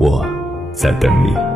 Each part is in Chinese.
我在等你。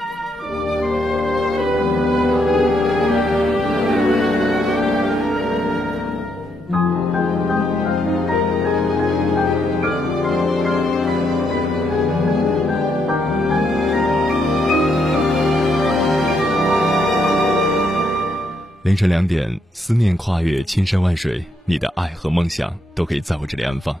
凌晨两点，思念跨越千山万水，你的爱和梦想都可以在我这里安放。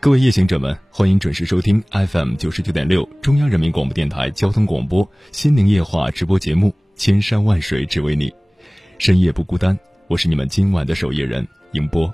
各位夜行者们，欢迎准时收听 FM 九十九点六中央人民广播电台交通广播《心灵夜话》直播节目《千山万水只为你》，深夜不孤单。我是你们今晚的守夜人迎波。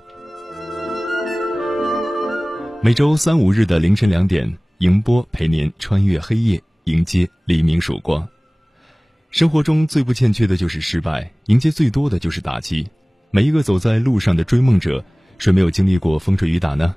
每周三五日的凌晨两点，迎波陪您穿越黑夜，迎接黎明曙光。生活中最不欠缺的就是失败，迎接最多的就是打击。每一个走在路上的追梦者，谁没有经历过风吹雨打呢？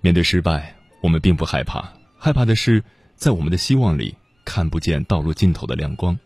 面对失败，我们并不害怕，害怕的是在我们的希望里看不见道路尽头的亮光。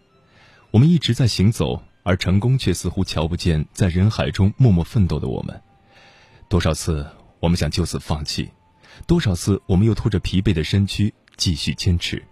我们一直在行走，而成功却似乎瞧不见在人海中默默奋斗的我们。多少次我们想就此放弃，多少次我们又拖着疲惫的身躯继续坚持。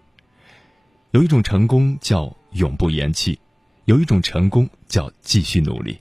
有一种成功叫永不言弃，有一种成功叫继续努力。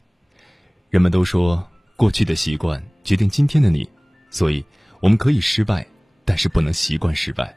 人们都说过去的习惯决定今天的你，所以我们可以失败，但是不能习惯失败，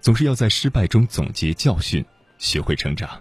总是要在失败中总结教训，学会成长。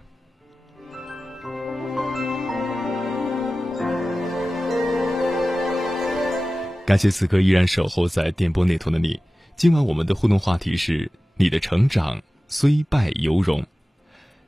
感谢此刻依然守候在电波那头的你。今晚我们的互动话题是：你的成长虽败犹荣。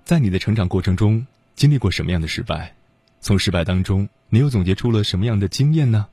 在你的成长过程中，经历过什么样的失败？从失败当中，你又总结出了什么样的经验呢？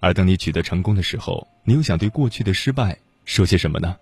而当你取得成功的时候，你又想对过去的失败说些什么呢？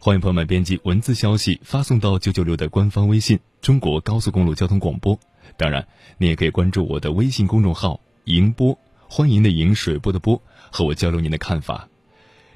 欢迎朋友们编辑文字消息发送到九九六的官方微信“中国高速公路交通广播”。当然，你也可以关注我的微信公众号“迎波”，欢迎的迎水波的波，和我交流您的看法。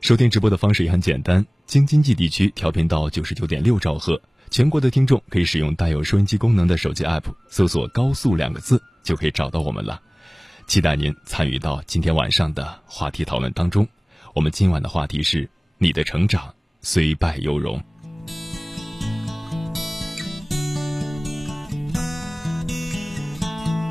收听直播的方式也很简单，京津冀地区调频到九十九点六兆赫。全国的听众可以使用带有收音机功能的手机 app，搜索“高速”两个字，就可以找到我们了。期待您参与到今天晚上的话题讨论当中。我们今晚的话题是：你的成长虽败犹荣。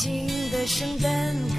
曾经的圣诞卡，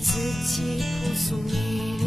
字迹朴素迷离；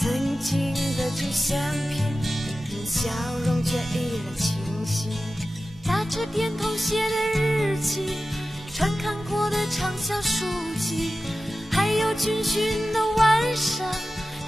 曾经的旧相片，笑容却依然清晰。打着点头写的日记，传看过的畅销书籍，还有军训的晚上，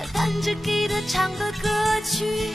他弹着吉他唱的歌曲，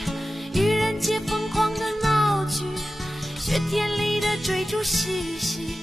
愚人节疯狂的闹剧。雪天里的追逐嬉戏，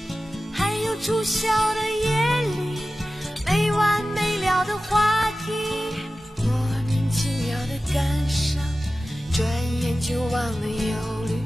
没有住校的夜里没完没了的话题，莫名其妙的感伤，转眼就忘了忧虑，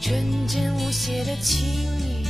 纯真无邪的情谊，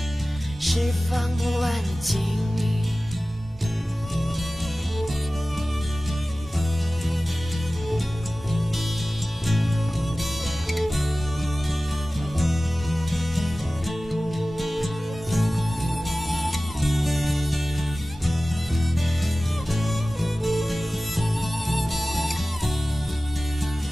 释放不完的精力。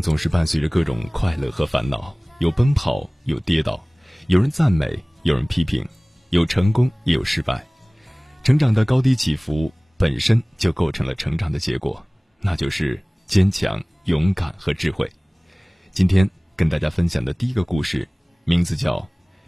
总是伴随着各种快乐和烦恼，有奔跑，有跌倒，有人赞美，有人批评，有成功，也有失败。成长的高低起伏本身就构成了成长的结果，那就是坚强、勇敢和智慧。今天跟大家分享的第一个故事，名字叫《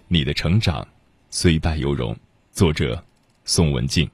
你的成长虽败犹荣》，作者宋文静。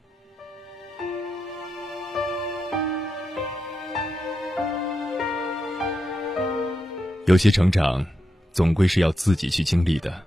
有些成长，总归是要自己去经历的，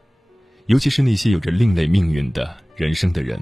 尤其是那些有着另类命运的人生的人，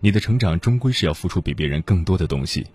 你的成长终归是要付出比别人更多的东西，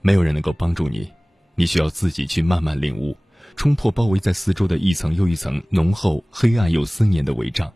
没有人能够帮助你，你需要自己去慢慢领悟，冲破包围在四周的一层又一层浓厚、黑暗又森严的围障，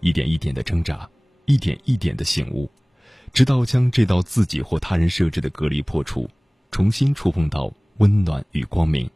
一点一点的挣扎，一点一点的醒悟，直到将这道自己或他人设置的隔离破除，重新触碰到温暖与光明。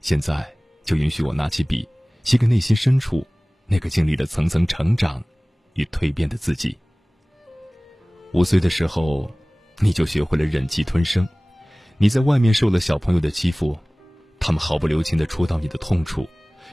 现在。就允许我拿起笔，写给内心深处那个经历了层层成长与蜕变的自己。五岁的时候，你就学会了忍气吞声。你在外面受了小朋友的欺负，他们毫不留情的戳到你的痛处，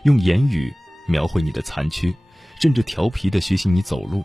用言语描绘你的残缺，甚至调皮的学习你走路。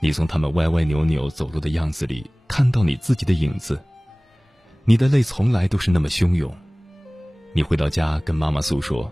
你从他们歪歪扭扭走路的样子里看到你自己的影子。你的泪从来都是那么汹涌。你回到家跟妈妈诉说，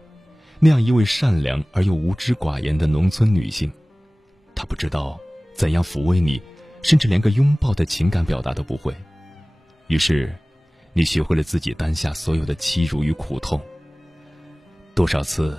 那样一位善良而又无知寡言的农村女性，她不知道怎样抚慰你，甚至连个拥抱的情感表达都不会。于是，你学会了自己担下所有的欺辱与苦痛。多少次，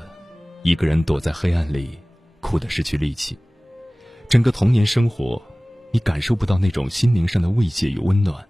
一个人躲在黑暗里，哭得失去力气。整个童年生活，你感受不到那种心灵上的慰藉与温暖，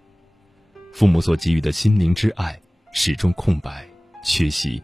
父母所给予的心灵之爱始终空白。缺席。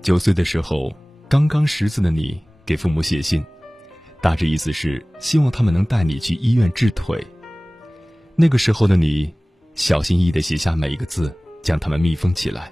九岁的时候，刚刚识字的你给父母写信，大致意思是希望他们能带你去医院治腿。那个时候的你，小心翼翼的写下每一个字，将它们密封起来，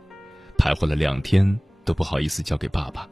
徘徊了两天都不好意思交给爸爸，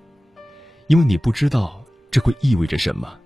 因为你不知道这会意味着什么。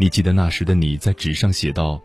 你记得那时的你在纸上写道：“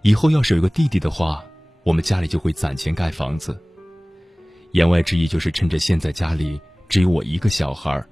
以后要是有个弟弟的话，我们家里就会攒钱盖房子。”言外之意就是趁着现在家里只有我一个小孩，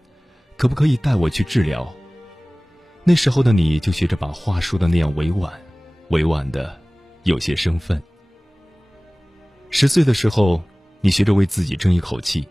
可不可以带我去治疗？那时候的你就学着把话说的那样委婉，委婉的有些生分。十岁的时候，你学着为自己争一口气，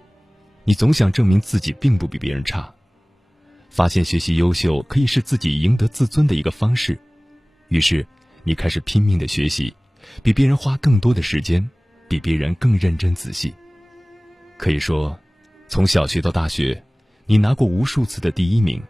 你总想证明自己并不比别人差。发现学习优秀可以是自己赢得自尊的一个方式，于是你开始拼命的学习，比别人花更多的时间，比别人更认真仔细。可以说，从小学到大学，你拿过无数次的第一名，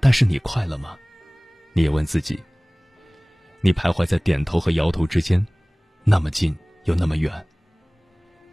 但是你快乐吗？你也问自己。你徘徊在点头和摇头之间，那么近又那么远。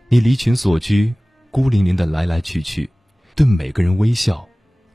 你离群所居，孤零零的来来去去，对每个人微笑。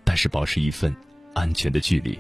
但是保持一份安全的距离。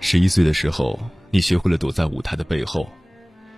十一岁的时候，你学会了躲在舞台的背后。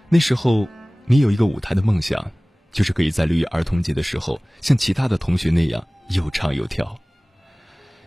那时候，你有一个舞台的梦想，就是可以在六一儿童节的时候，像其他的同学那样又唱又跳。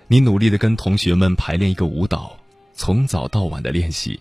你努力的跟同学们排练一个舞蹈，从早到晚的练习，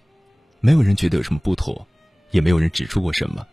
没有人觉得有什么不妥，也没有人指出过什么。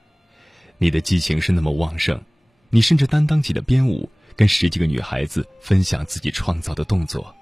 你的激情是那么旺盛，你甚至担当起了编舞，跟十几个女孩子分享自己创造的动作。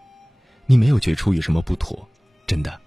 你没有觉出有什么不妥，真的。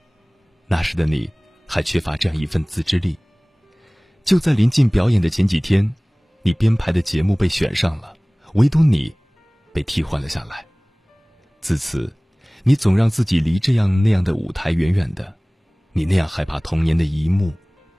那时的你，还缺乏这样一份自制力。就在临近表演的前几天，你编排的节目被选上了，唯独你，被替换了下来。自此，你总让自己离这样那样的舞台远远的，你那样害怕童年的一幕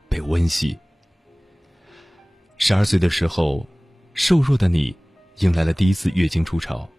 被温习。十二岁的时候，瘦弱的你迎来了第一次月经初潮，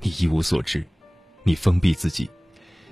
你一无所知，你封闭自己，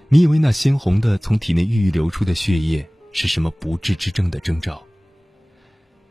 你以为那鲜红的从体内郁郁流出的血液是什么不治之症的征兆。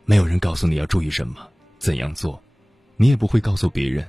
没有人告诉你要注意什么，怎样做，你也不会告诉别人，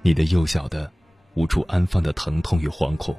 你的幼小的。无处安放的疼痛与惶恐。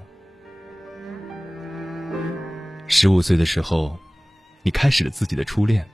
十五岁的时候，你开始了自己的初恋，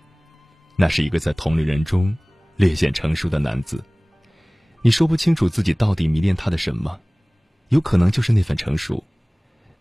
那是一个在同龄人中略显成熟的男子。你说不清楚自己到底迷恋他的什么，有可能就是那份成熟，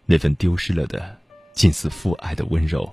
那份丢失了的近似父爱的温柔。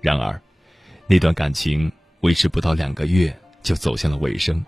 然而，那段感情维持不到两个月就走向了尾声，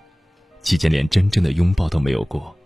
期间连真正的拥抱都没有过。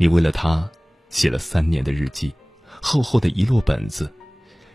你为了他，写了三年的日记，厚厚的一摞本子，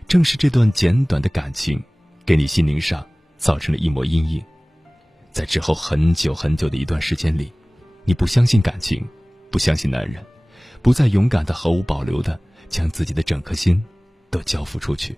正是这段简短的感情，给你心灵上造成了一抹阴影。在之后很久很久的一段时间里，你不相信感情，不相信男人，不再勇敢的、毫无保留的将自己的整颗心都交付出去。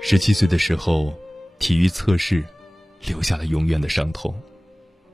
十七岁的时候，体育测试。留下了永远的伤痛。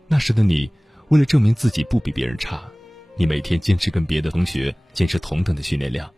那时的你，为了证明自己不比别人差，你每天坚持跟别的同学坚持同等的训练量。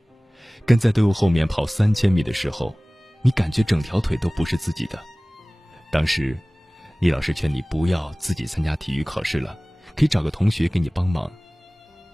跟在队伍后面跑三千米的时候，你感觉整条腿都不是自己的。当时，李老师劝你不要自己参加体育考试了，可以找个同学给你帮忙。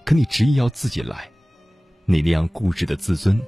可你执意要自己来，你那样固执的自尊，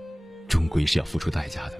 终归是要付出代价的。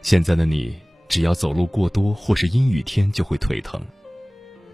现在的你。只要走路过多，或是阴雨天就会腿疼。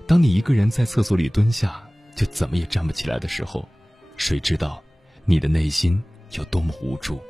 当你一个人在厕所里蹲下，就怎么也站不起来的时候，谁知道你的内心有多么无助？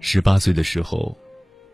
十八岁的时候，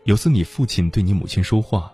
有次你父亲对你母亲说话，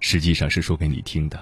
实际上是说给你听的。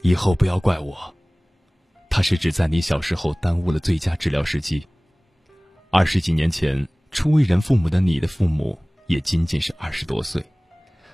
以后不要怪我，他是指在你小时候耽误了最佳治疗时机。二十几年前。初为人父母的你的父母也仅仅是二十多岁，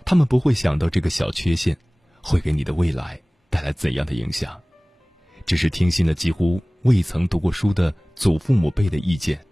他们不会想到这个小缺陷会给你的未来带来怎样的影响，只是听信了几乎未曾读过书的祖父母辈的意见。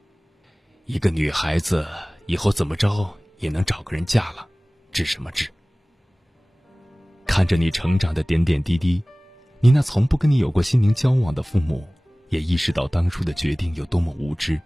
一个女孩子以后怎么着也能找个人嫁了，治什么治？看着你成长的点点滴滴，你那从不跟你有过心灵交往的父母也意识到当初的决定有多么无知，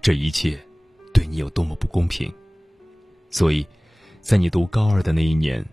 这一切。对你有多么不公平，所以，在你读高二的那一年，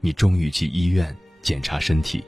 你终于去医院检查身体。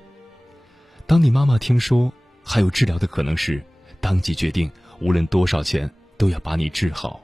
当你妈妈听说还有治疗的可能时，当即决定无论多少钱都要把你治好。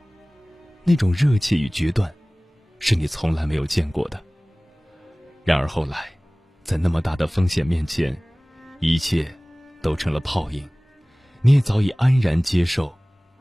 那种热切与决断，是你从来没有见过的。然而后来，在那么大的风险面前，一切都成了泡影，你也早已安然接受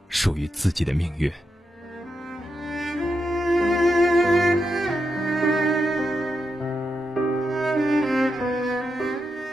属于自己的命运。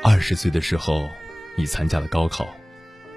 二十岁的时候，你参加了高考，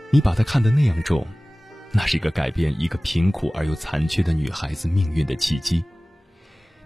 你把它看得那样重，那是一个改变一个贫苦而又残缺的女孩子命运的契机。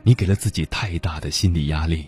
你给了自己太大的心理压力，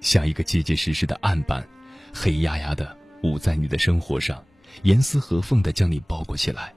像一个结结实实的案板，黑压压的捂在你的生活上，严丝合缝的将你包裹起来。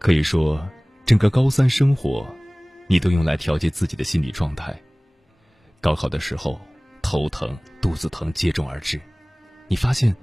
可以说，整个高三生活，你都用来调节自己的心理状态。高考的时候，头疼、肚子疼接踵而至。你发现，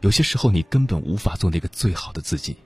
有些时候你根本无法做那个最好的自己，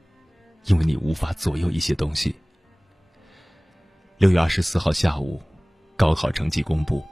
因为你无法左右一些东西。六月二十四号下午，高考成绩公布。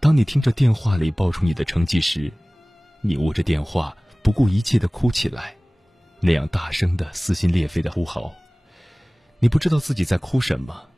当你听着电话里报出你的成绩时，你握着电话不顾一切的哭起来，那样大声的撕心裂肺的呼嚎。你不知道自己在哭什么，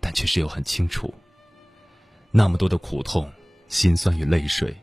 但却是又很清楚，那么多的苦痛、心酸与泪水。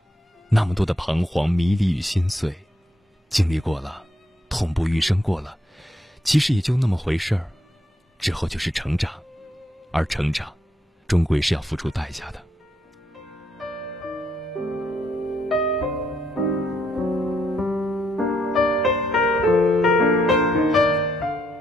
那么多的彷徨、迷离与心碎，经历过了，痛不欲生过了，其实也就那么回事儿。之后就是成长，而成长，终归是要付出代价的。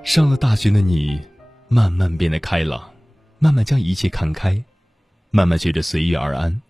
上了大学的你，慢慢变得开朗，慢慢将一切看开，慢慢学着随遇而安。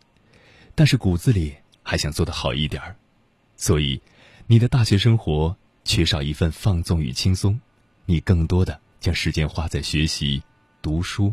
但是骨子里还想做得好一点儿，所以你的大学生活缺少一份放纵与轻松，你更多的将时间花在学习、读书，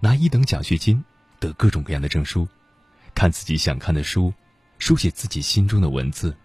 拿一等奖学金，得各种各样的证书，看自己想看的书，书写自己心中的文字。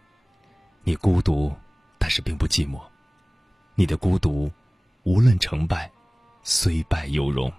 你孤独，但是并不寂寞。你的孤独，无论成败，虽败犹荣。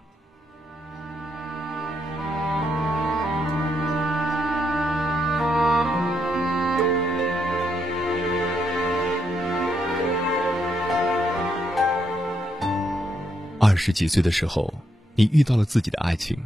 二十几岁的时候，你遇到了自己的爱情，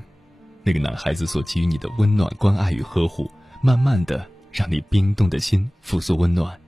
那个男孩子所给予你的温暖、关爱与呵护，慢慢的让你冰冻的心复苏温暖。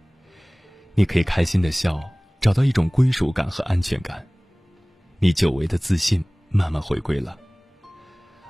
你可以开心的笑，找到一种归属感和安全感，你久违的自信慢慢回归了。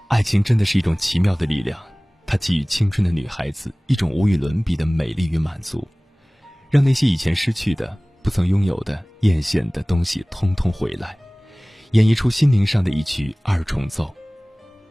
爱情真的是一种奇妙的力量，它给予青春的女孩子一种无与伦比的美丽与满足，让那些以前失去的、不曾拥有的、艳羡的东西通通回来。演绎出心灵上的一曲二重奏，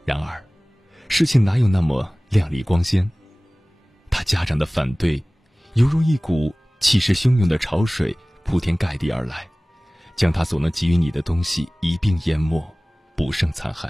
然而，事情哪有那么亮丽光鲜？他家长的反对，犹如一股气势汹涌的潮水铺天盖地而来，将他所能给予你的东西一并淹没，不胜残骸。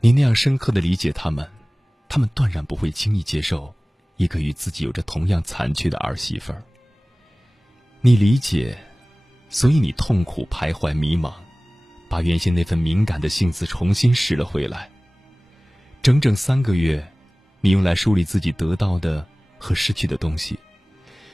你那样深刻的理解他们，他们断然不会轻易接受一个与自己有着同样残缺的儿媳妇儿。你理解。所以你痛苦、徘徊、迷茫，把原先那份敏感的性子重新拾了回来。整整三个月，你用来梳理自己得到的和失去的东西，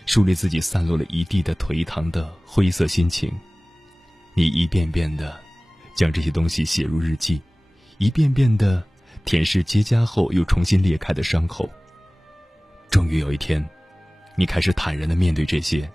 梳理自己散落了一地的颓唐的灰色心情。你一遍遍的将这些东西写入日记，一遍遍的舔舐结痂后又重新裂开的伤口。终于有一天，你开始坦然的面对这些，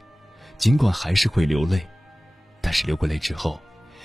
尽管还是会流泪。但是流过泪之后，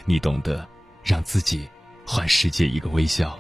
你懂得让自己还世界一个微笑。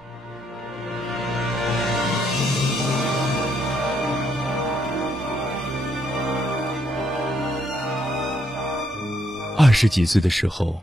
二十几岁的时候，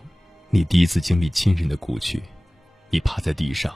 你第一次经历亲人的故去，你趴在地上，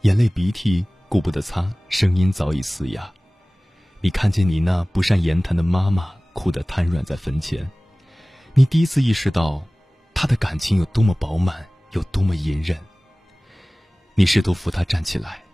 眼泪鼻涕顾不得擦，声音早已嘶哑。你看见你那不善言谈的妈妈哭得瘫软在坟前，你第一次意识到。他的感情有多么饱满，有多么隐忍。你试图扶他站起来，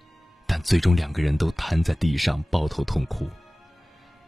但最终两个人都瘫在地上抱头痛哭。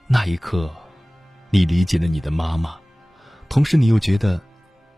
那一刻，你理解了你的妈妈，同时你又觉得，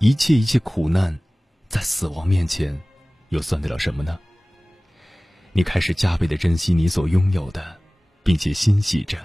一切一切苦难，在死亡面前，又算得了什么呢？你开始加倍的珍惜你所拥有的，并且欣喜着，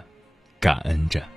感恩着。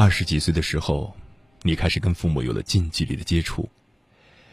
二十几岁的时候，你开始跟父母有了近距离的接触。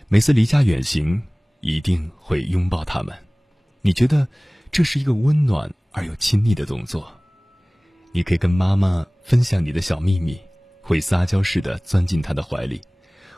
每次离家远行，一定会拥抱他们。你觉得这是一个温暖而又亲昵的动作。你可以跟妈妈分享你的小秘密，会撒娇似的钻进她的怀里，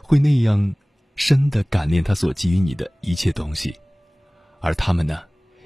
会那样深的感念她所给予你的一切东西。而他们呢，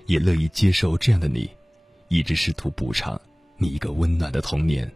也乐意接受这样的你，一直试图补偿你一个温暖的童年。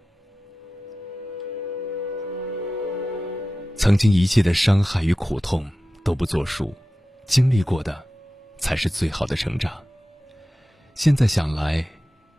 曾经一切的伤害与苦痛都不作数，经历过的，才是最好的成长。现在想来，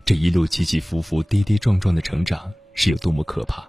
这一路起起伏伏、跌跌撞撞的成长是有多么可怕。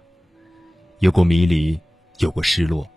有过迷离，有过失落，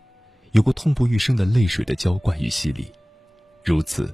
有过痛不欲生的泪水的浇灌与洗礼，如此，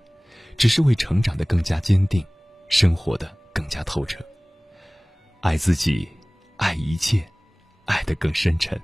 只是为成长的更加坚定，生活的更加透彻。爱自己，爱一切，爱得更深沉。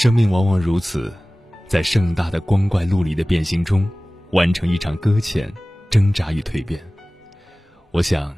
生命往往如此，在盛大的光怪陆离的变形中，完成一场搁浅、挣扎与蜕变。我想，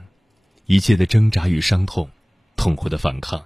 一切的挣扎与伤痛、痛苦的反抗，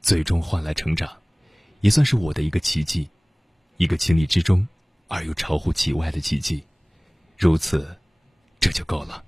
最终换来成长，也算是我的一个奇迹，一个情理之中而又超乎其外的奇迹。如此，这就够了。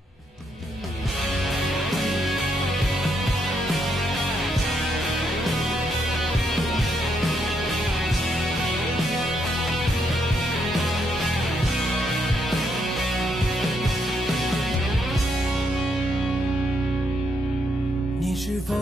否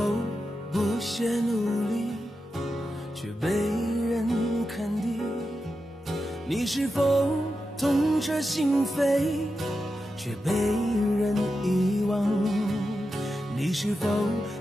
不懈努力，却被人看低。你是否痛彻心扉，却被人遗忘？你是否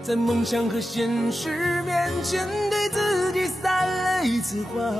在梦想和现实面前对自己撒了一次谎？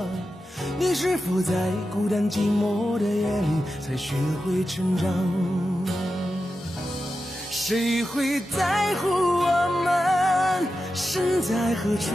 你是否在孤单寂寞的夜里才学会成长？谁会在乎我们身在何处？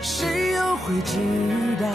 谁又会知道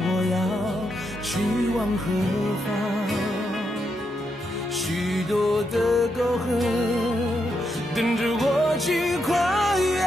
我要去往何方？许多的沟壑等着我去跨越，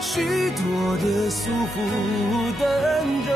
许多的束缚等着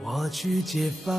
我去解放。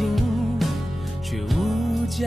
乡背井，却无家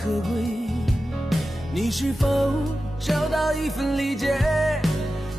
可归？你是否找到一份理解，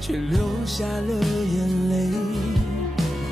却流下了眼泪？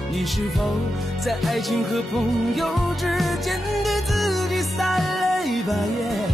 你是否在爱情和朋友之间对自己撒了一把盐？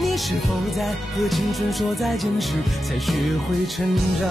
你是否在和青春说再见时才学会成长？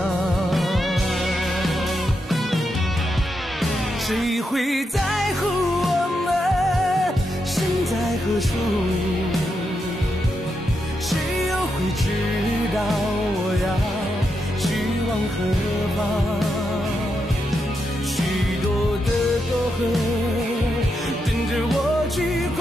谁会在乎何处？谁又会知道我要去往何方？许多的沟壑等着我去跨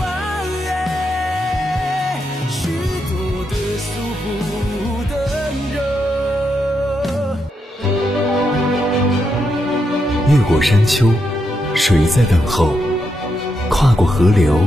越，许多的束缚等着。越过山丘。谁在等候？跨过河流，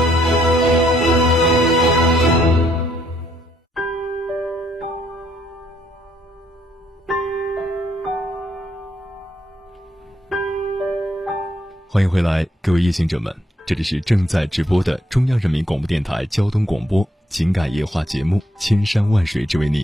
欢迎回来，各位夜行者们，这里是正在直播的中央人民广播电台交通广播情感夜话节目《千山万水只为你》，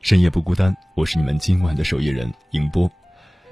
深夜不孤单，我是你们今晚的守夜人迎波，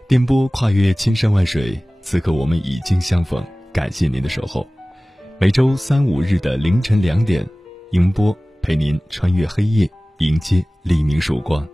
电波跨越千山万水，此刻我们已经相逢，感谢您的守候。每周三五日的凌晨两点，迎波陪您穿越黑夜，迎接黎明曙光。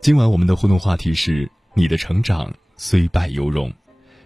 今晚我们的互动话题是。你的成长虽败犹荣，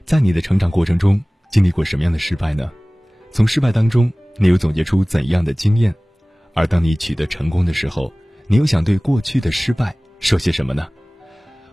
在你的成长过程中经历过什么样的失败呢？从失败当中，你又总结出怎样的经验？而当你取得成功的时候，你又想对过去的失败说些什么呢？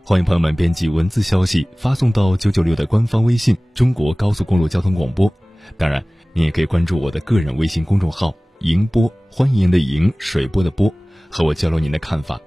欢迎朋友们编辑文字消息发送到九九六的官方微信“中国高速公路交通广播”。当然，你也可以关注我的个人微信公众号“迎波”，欢迎的迎，水波的波，和我交流您的看法。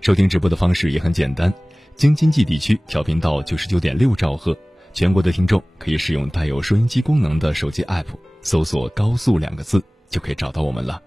收听直播的方式也很简单。京津冀地区调频到九十九点六兆赫，全国的听众可以使用带有收音机功能的手机 app，搜索“高速”两个字就可以找到我们了。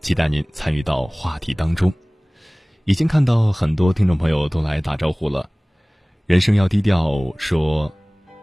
期待您参与到话题当中。已经看到很多听众朋友都来打招呼了。人生要低调，说，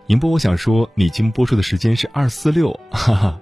宁波，我想说，你今播出的时间是二四六，哈哈。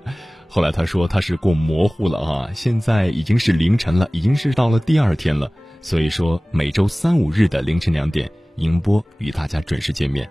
后来他说他是过模糊了啊，现在已经是凌晨了，已经是到了第二天了。所以说，每周三五日的凌晨两点，迎波与大家准时见面。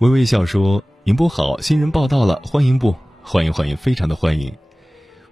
微微笑说：“迎波好，新人报道了，欢迎不？欢迎欢迎，非常的欢迎。”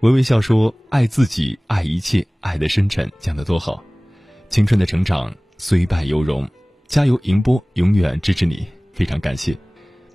微微笑说：“爱自己，爱一切，爱的深沉，讲得多好。青春的成长虽败犹荣，加油！迎波永远支持你，非常感谢。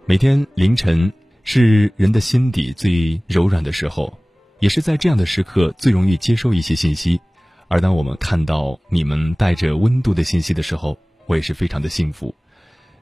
每天凌晨是人的心底最柔软的时候，也是在这样的时刻最容易接收一些信息。”而当我们看到你们带着温度的信息的时候，我也是非常的幸福。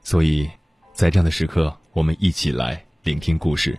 所以，在这样的时刻，我们一起来聆听故事。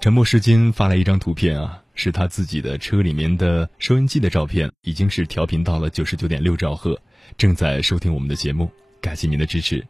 沉默是金发来一张图片啊，是他自己的车里面的收音机的照片，已经是调频到了九十九点六兆赫，正在收听我们的节目。感谢您的支持。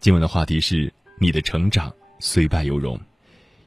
今晚的话题是你的成长虽败犹荣，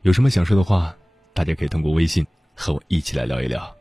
有什么想说的话，大家可以通过微信和我一起来聊一聊。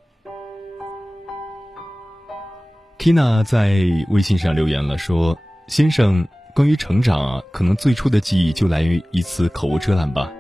Kina 在微信上留言了，说：“先生，关于成长啊，可能最初的记忆就来源于一次口无遮拦吧。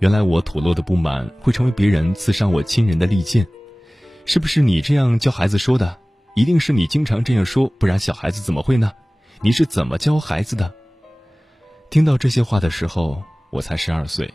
原来我吐露的不满会成为别人刺伤我亲人的利剑，是不是你这样教孩子说的？一定是你经常这样说，不然小孩子怎么会呢？你是怎么教孩子的？”听到这些话的时候，我才十二岁，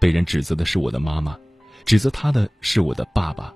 被人指责的是我的妈妈，指责他的是我的爸爸。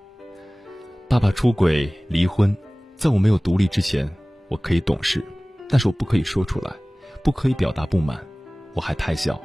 爸爸出轨离婚。在我没有独立之前，我可以懂事，但是我不可以说出来，不可以表达不满，我还太小。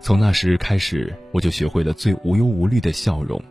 从那时开始，我就学会了最无忧无虑的笑容，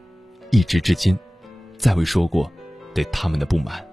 一直至今，再未说过对他们的不满。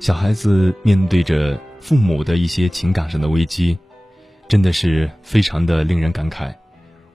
小孩子面对着父母的一些情感上的危机，真的是非常的令人感慨。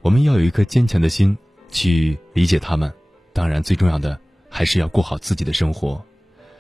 我们要有一颗坚强的心去理解他们，当然最重要的。还是要过好自己的生活。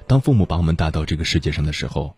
当父母把我们带到这个世界上的时候，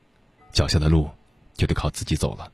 脚下的路就得靠自己走了。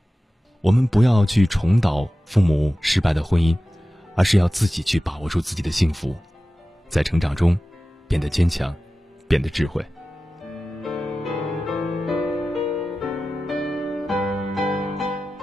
我们不要去重蹈父母失败的婚姻，而是要自己去把握住自己的幸福，在成长中变得坚强，变得智慧。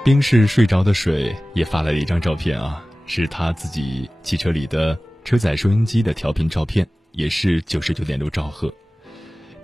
冰是睡着的水也发来了一张照片啊，是他自己汽车里的车载收音机的调频照片。也是九十九点六兆赫，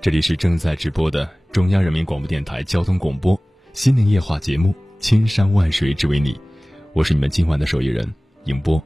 这里是正在直播的中央人民广播电台交通广播心灵夜话节目《千山万水只为你》，我是你们今晚的守夜人迎波。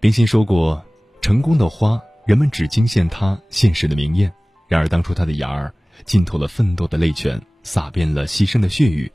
冰心说过：“成功的花，人们只惊羡它现实的明艳；然而当初它的芽儿浸透了奋斗的泪泉，洒遍了牺牲的血雨。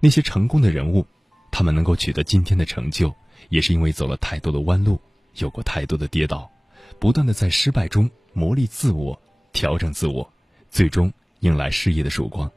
那些成功的人物，他们能够取得今天的成就，也是因为走了太多的弯路，有过太多的跌倒。”不断的在失败中磨砺自我，调整自我，最终迎来事业的曙光。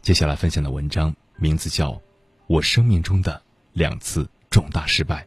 接下来分享的文章名字叫《我生命中的两次重大失败》，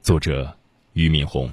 作者俞敏洪。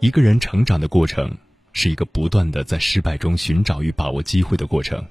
一个人成长的过程，是一个不断的在失败中寻找与把握机会的过程。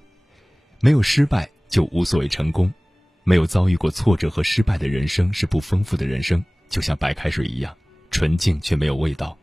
没有失败，就无所谓成功。没有遭遇过挫折和失败的人生是不丰富的人生，就像白开水一样，纯净却没有味道。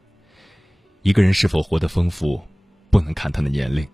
一个人是否活得丰富，不能看他的年龄，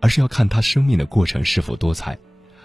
而是要看他生命的过程是否多彩，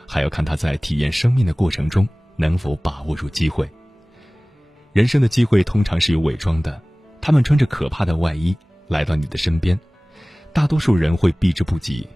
还要看他在体验生命的过程中能否把握住机会。人生的机会通常是有伪装的，他们穿着可怕的外衣来到你的身边，大多数人会避之不及，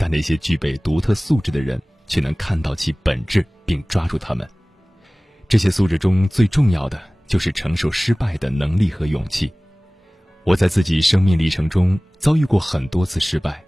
但那些具备独特素质的人。却能看到其本质并抓住他们。这些素质中最重要的就是承受失败的能力和勇气。我在自己生命历程中遭遇过很多次失败，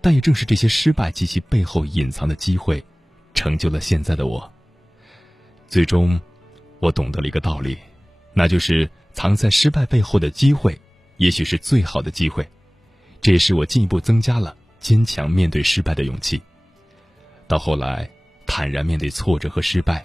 但也正是这些失败及其背后隐藏的机会，成就了现在的我。最终，我懂得了一个道理，那就是藏在失败背后的机会，也许是最好的机会。这也使我进一步增加了坚强面对失败的勇气。到后来，坦然面对挫折和失败，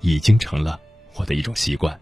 已经成了我的一种习惯。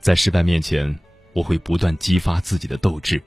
在失败面前，我会不断激发自己的斗志，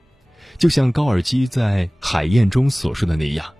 就像高尔基在《海燕》中所说的那样，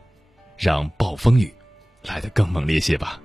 让暴风雨来得更猛烈些吧。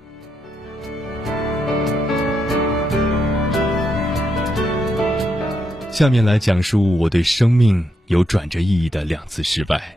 下面来讲述我对生命有转折意义的两次失败。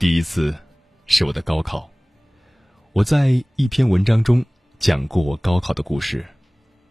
第一次，是我的高考。我在一篇文章中讲过我高考的故事，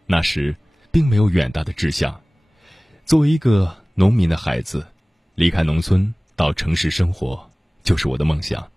那时并没有远大的志向。作为一个农民的孩子，离开农村到城市生活就是我的梦想，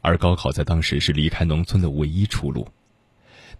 而高考在当时是离开农村的唯一出路。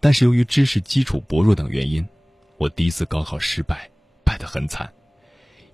但是由于知识基础薄弱等原因，我第一次高考失败，败得很惨，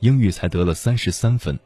英语才得了三十三分。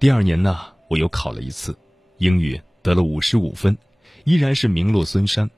第二年呢，我又考了一次，英语得了五十五分。依然是名落孙山，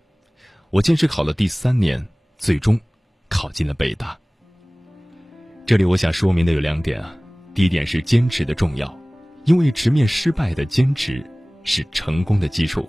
我坚持考了第三年，最终考进了北大。这里我想说明的有两点啊，第一点是坚持的重要，因为直面失败的坚持是成功的基础；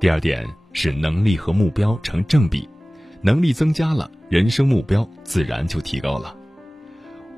第二点是能力和目标成正比，能力增加了，人生目标自然就提高了。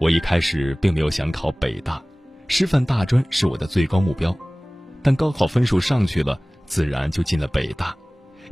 我一开始并没有想考北大，师范大专是我的最高目标，但高考分数上去了，自然就进了北大。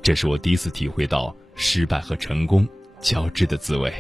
这是我第一次体会到失败和成功交织的滋味。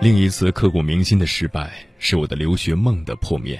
另一次刻骨铭心的失败是我的留学梦的破灭。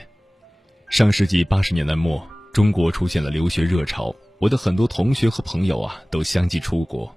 上世纪八十年代末，中国出现了留学热潮，我的很多同学和朋友啊都相继出国，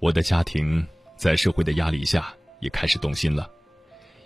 我的家庭在社会的压力下也开始动心了。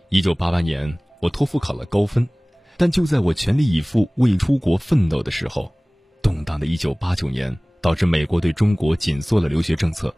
一九八八年，我托福考了高分，但就在我全力以赴为出国奋斗的时候，动荡的一九八九年导致美国对中国紧缩了留学政策。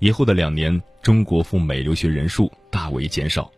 以后的两年，中国赴美留学人数大为减少，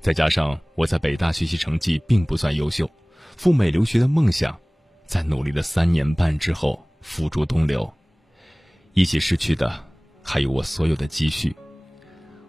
再加上我在北大学习成绩并不算优秀，赴美留学的梦想，在努力了三年半之后付诸东流。一起失去的，还有我所有的积蓄。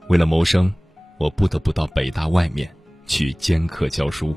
为了谋生，我不得不到北大外面去兼课教书。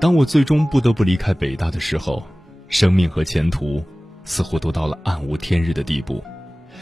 当我最终不得不离开北大的时候。生命和前途似乎都到了暗无天日的地步，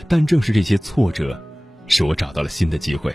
但正是这些挫折，使我找到了新的机会。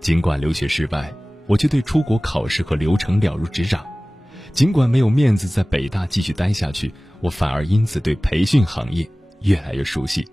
尽管留学失败，我却对出国考试和流程了如指掌；尽管没有面子在北大继续待下去，我反而因此对培训行业越来越熟悉。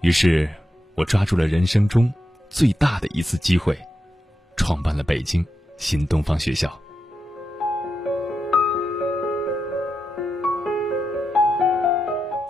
于是，我抓住了人生中最大的一次机会，创办了北京新东方学校。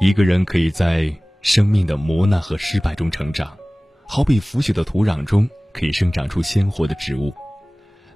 一个人可以在生命的磨难和失败中成长，好比腐朽的土壤中可以生长出鲜活的植物。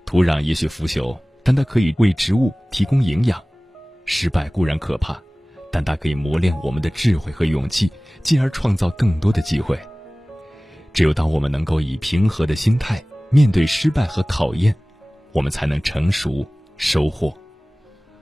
土壤也许腐朽，但它可以为植物提供营养。失败固然可怕，但它可以磨练我们的智慧和勇气，进而创造更多的机会。只有当我们能够以平和的心态面对失败和考验，我们才能成熟收获。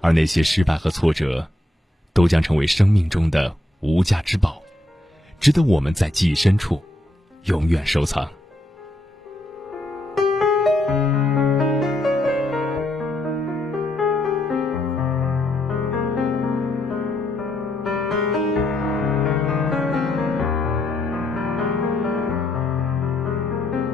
而那些失败和挫折。都将成为生命中的无价之宝，值得我们在记忆深处永远收藏。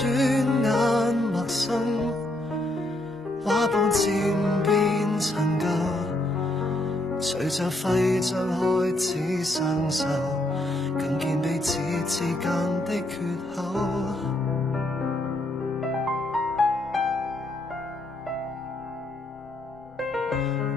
转眼陌生，画布渐变陈旧，随着徽章开始生锈，更见彼此之间的缺口。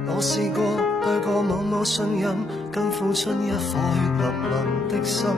我试过对过某某信任，更付出一颗血淋淋的心。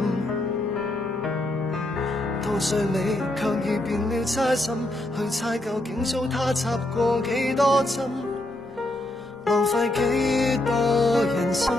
到最尾却已变了差心，去猜究竟遭他插过几多针，浪费几多人生，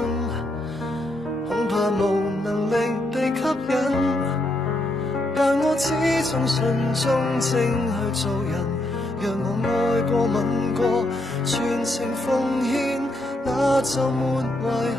恐怕无能力被吸引。但我始终信忠正去做人，若我爱过吻过，全情奉献。那就没遗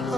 憾。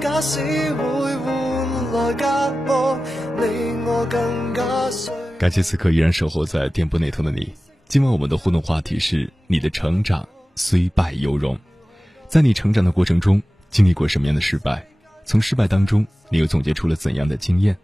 假使会换来隔膜，你我更加。感谢此刻依然守候在电波那头的你。今晚我们的互动话题是：你的成长虽败犹荣。在你成长的过程中，经历过什么样的失败？从失败当中，你又总结出了怎样的经验？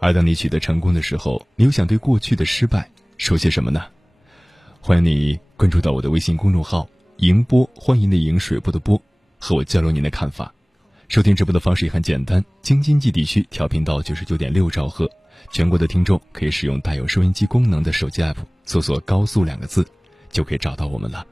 而当你取得成功的时候，你又想对过去的失败说些什么呢？欢迎你关注到我的微信公众号“迎波”，欢迎的迎水波的波，和我交流您的看法。收听直播的方式也很简单，京津冀地区调频到九十九点六兆赫，全国的听众可以使用带有收音机功能的手机 app，搜索“高速”两个字，就可以找到我们了。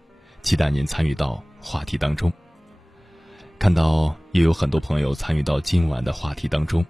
期待您参与到话题当中。看到也有很多朋友参与到今晚的话题当中。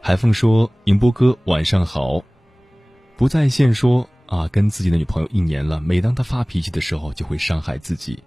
海凤说：“宁波哥，晚上好。”不在线说啊，跟自己的女朋友一年了，每当她发脾气的时候，就会伤害自己。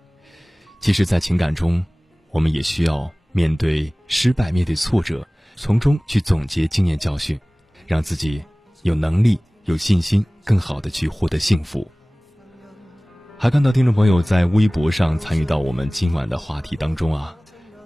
其实，在情感中，我们也需要面对失败，面对挫折，从中去总结经验教训，让自己有能力、有信心，更好的去获得幸福。还看到听众朋友在微博上参与到我们今晚的话题当中啊。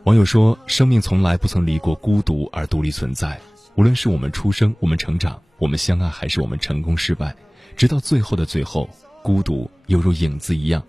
网友说：“生命从来不曾离过孤独而独立存在。无论是我们出生、我们成长、我们相爱，还是我们成功失败，直到最后的最后，孤独犹如影子一样，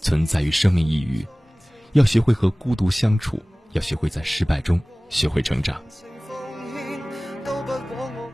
存在于生命一隅。要学会和孤独相处，要学会在失败中学会成长。”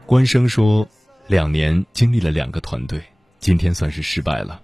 关生说：“两年经历了两个团队，今天算是失败了。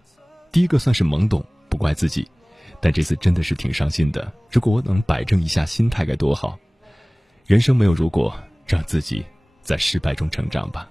第一个算是懵懂，不怪自己。”但这次真的是挺伤心的。如果我能摆正一下心态，该多好！人生没有如果，让自己在失败中成长吧。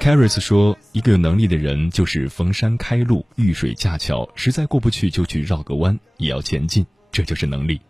Caris 说：“一个有能力的人，就是逢山开路，遇水架桥，实在过不去就去绕个弯，也要前进。这就是能力，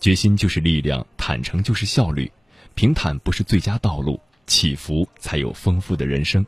决心就是力量，坦诚就是效率。平坦不是最佳道路，起伏才有丰富的人生。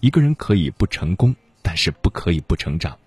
一个人可以不成功。”但是不可以不成长，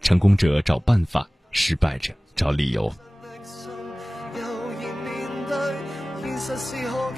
成功者找办法，失败者找理由。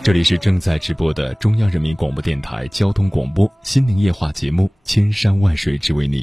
这里是正在直播的中央人民广播电台交通广播心灵夜话节目《千山万水只为你》，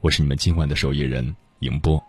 我是你们今晚的守夜人迎波。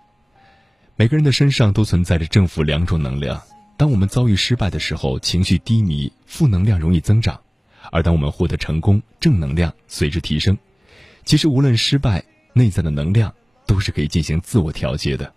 每个人的身上都存在着正负两种能量，当我们遭遇失败的时候，情绪低迷，负能量容易增长；而当我们获得成功，正能量随之提升。其实，无论失败，内在的能量都是可以进行自我调节的。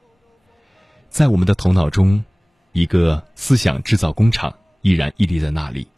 在我们的头脑中，一个思想制造工厂依然屹立在那里。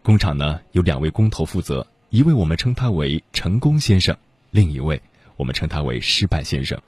工厂呢，有两位工头负责，一位我们称他为成功先生，另一位我们称他为失败先生。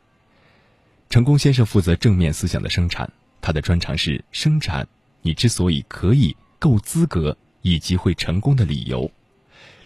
成功先生负责正面思想的生产，他的专长是生产你之所以可以够资格以及会成功的理由。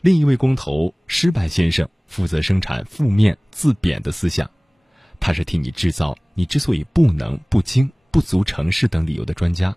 另一位工头失败先生。负责生产负面自贬的思想，他是替你制造你之所以不能、不精、不足成事等理由的专家。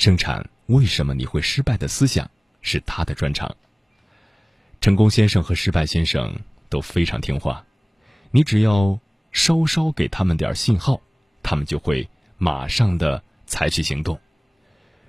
生产为什么你会失败的思想是他的专长。成功先生和失败先生都非常听话，你只要稍稍给他们点信号，他们就会马上的采取行动。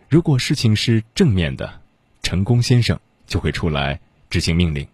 如果事情是正面的，成功先生就会出来执行命令；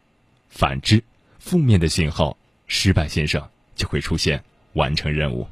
反之，负面的信号，失败先生就会出现，完成任务。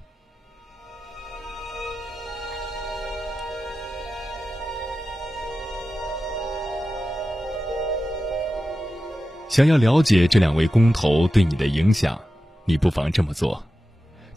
想要了解这两位工头对你的影响，你不妨这么做：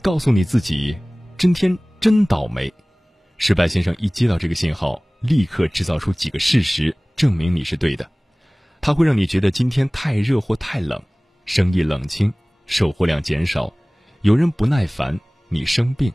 告诉你自己，今天真倒霉。失败先生一接到这个信号，立刻制造出几个事实，证明你是对的。他会让你觉得今天太热或太冷。生意冷清，售货量减少，有人不耐烦，你生病，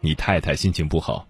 你太太心情不好，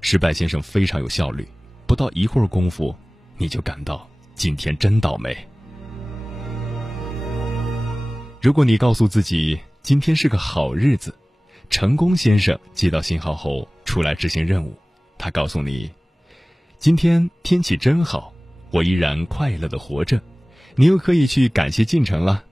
失败先生非常有效率，不到一会儿功夫，你就感到今天真倒霉。如果你告诉自己今天是个好日子，成功先生接到信号后出来执行任务，他告诉你，今天天气真好，我依然快乐的活着，你又可以去感谢进程了。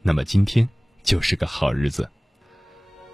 那么今天就是个好日子。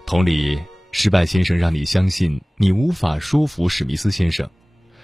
同理，失败先生让你相信你无法说服史密斯先生，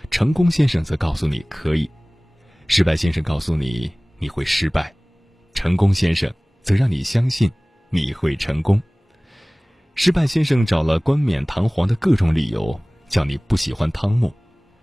成功先生则告诉你可以。失败先生告诉你你会失败，成功先生则让你相信你会成功。失败先生找了冠冕堂皇的各种理由，叫你不喜欢汤姆；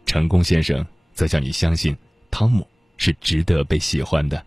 成功先生则叫你相信汤姆是值得被喜欢的。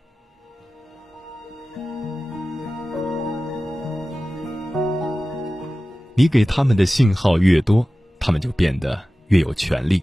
你给他们的信号越多，他们就变得越有权利。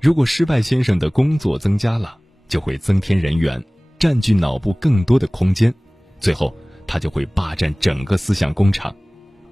如果失败先生的工作增加了，就会增添人员，占据脑部更多的空间，最后他就会霸占整个思想工厂。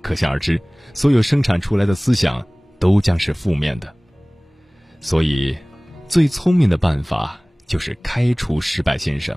可想而知，所有生产出来的思想都将是负面的。所以，最聪明的办法就是开除失败先生。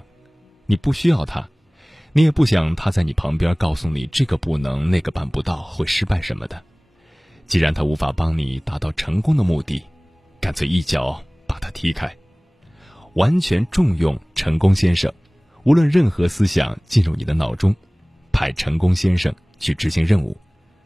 你不需要他，你也不想他在你旁边告诉你这个不能、那个办不到、会失败什么的。既然他无法帮你达到成功的目的，干脆一脚把他踢开，完全重用成功先生。无论任何思想进入你的脑中，派成功先生去执行任务，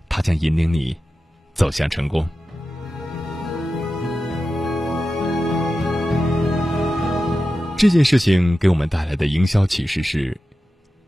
他将引领你走向成功。这件事情给我们带来的营销启示是：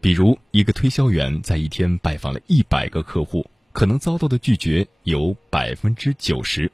比如一个推销员在一天拜访了一百个客户，可能遭到的拒绝有百分之九十。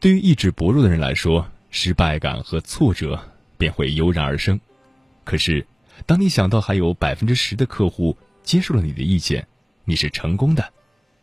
对于意志薄弱的人来说，失败感和挫折便会油然而生。可是，当你想到还有百分之十的客户接受了你的意见，你是成功的。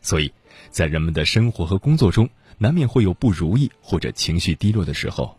所以，在人们的生活和工作中，难免会有不如意或者情绪低落的时候，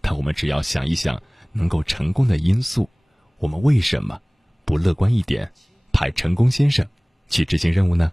但我们只要想一想。能够成功的因素，我们为什么不乐观一点，派成功先生去执行任务呢？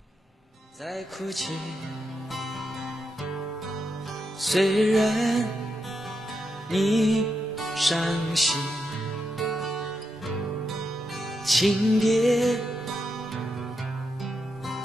在哭泣，虽然你伤心，请别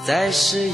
再失忆，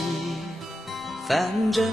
反正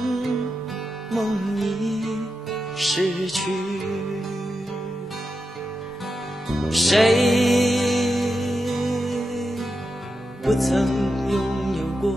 梦已失去。谁不曾拥有过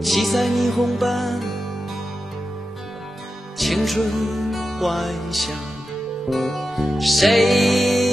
七彩霓虹般青春幻想？谁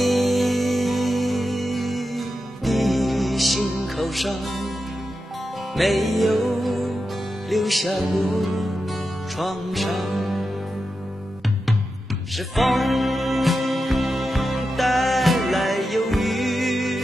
上没有留下过创伤？是风带来忧郁。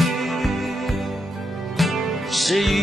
是雨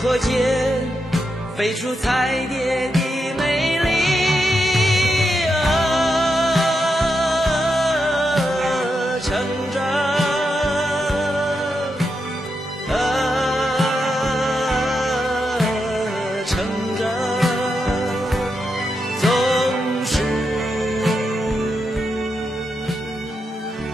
破茧，飞出彩蝶。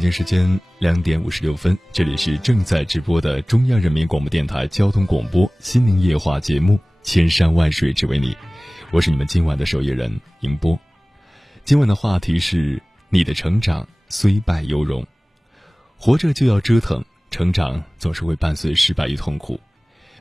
北京时间两点五十六分，这里是正在直播的中央人民广播电台交通广播《心灵夜话》节目《千山万水只为你》，我是你们今晚的守夜人迎波。今晚的话题是：你的成长虽败犹荣。活着就要折腾，成长总是会伴随失败与痛苦。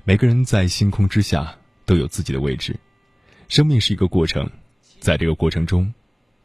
每个人在星空之下都有自己的位置。生命是一个过程，在这个过程中，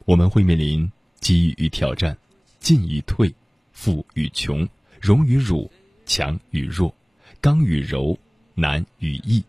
我们会面临机遇与挑战。进与退，富与穷，荣与辱，强与弱，刚与柔，难与易，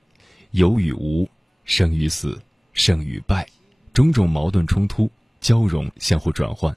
有与无，生与死，胜与败，种种矛盾冲突交融相互转换，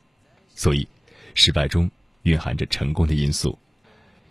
所以，失败中蕴含着成功的因素。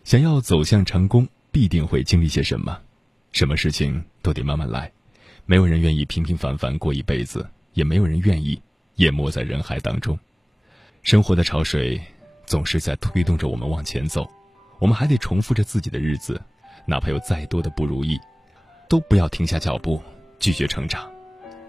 想要走向成功，必定会经历些什么？什么事情都得慢慢来，没有人愿意平平凡凡过一辈子，也没有人愿意淹没在人海当中。生活的潮水总是在推动着我们往前走，我们还得重复着自己的日子，哪怕有再多的不如意，都不要停下脚步，拒绝成长。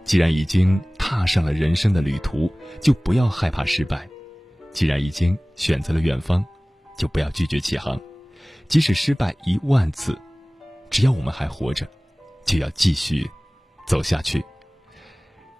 既然已经踏上了人生的旅途，就不要害怕失败；既然已经选择了远方，就不要拒绝起航。即使失败一万次，只要我们还活着，就要继续走下去。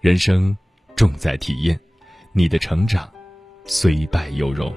人生重在体验，你的成长。虽败犹荣。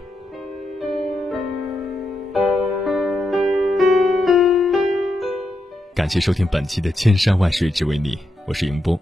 感谢收听本期的《千山万水只为你》，我是迎波。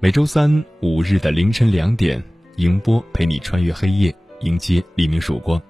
每周三五日的凌晨两点，迎波陪你穿越黑夜，迎接黎明曙光。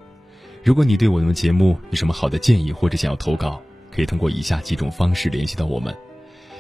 如果你对我们节目有什么好的建议，或者想要投稿，可以通过以下几种方式联系到我们：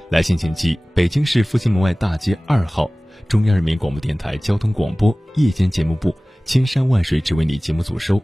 来信请寄北京市复兴门外大街二号中央人民广播电台交通广播夜间节目部。千山万水只为你节目组收，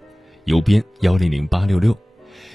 邮编幺零零八六六，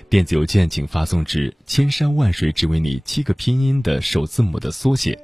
电子邮件请发送至千山万水只为你七个拼音的首字母的缩写。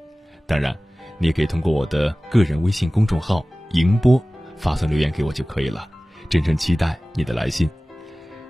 当然，你也可以通过我的个人微信公众号“迎波”发送留言给我就可以了。真诚期待你的来信。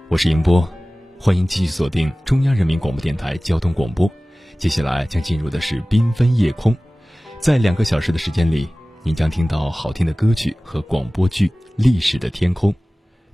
我是迎波，欢迎继续锁定中央人民广播电台交通广播。接下来将进入的是缤纷夜空，在两个小时的时间里，您将听到好听的歌曲和广播剧《历史的天空》。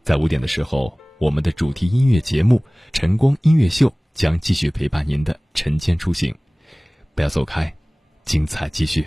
在五点的时候，我们的主题音乐节目《晨光音乐秀》将继续陪伴您的晨间出行。不要走开，精彩继续。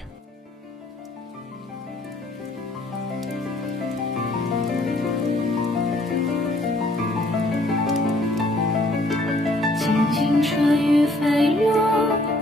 轻轻春雨飞落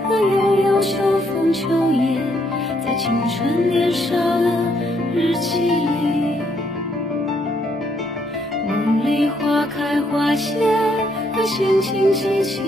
和悠悠秋风秋，青春年少的日记里，梦里花开花谢和心情起起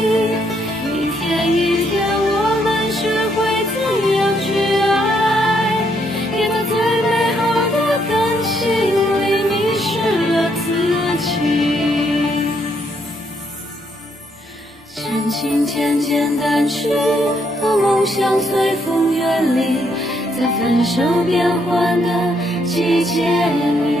在分手变幻的季节里，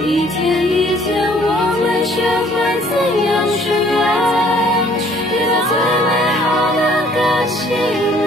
一天一天，我们学会怎样去爱，也在最美好的感情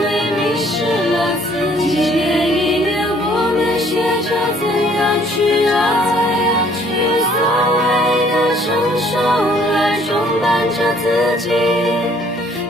里迷失了自己。一年一年，我们学着怎样去爱，用所谓的成熟来装扮着自己。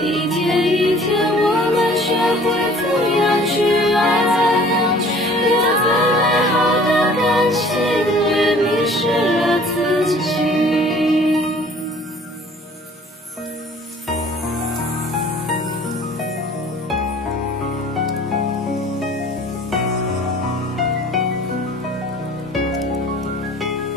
一天一天，我们。学会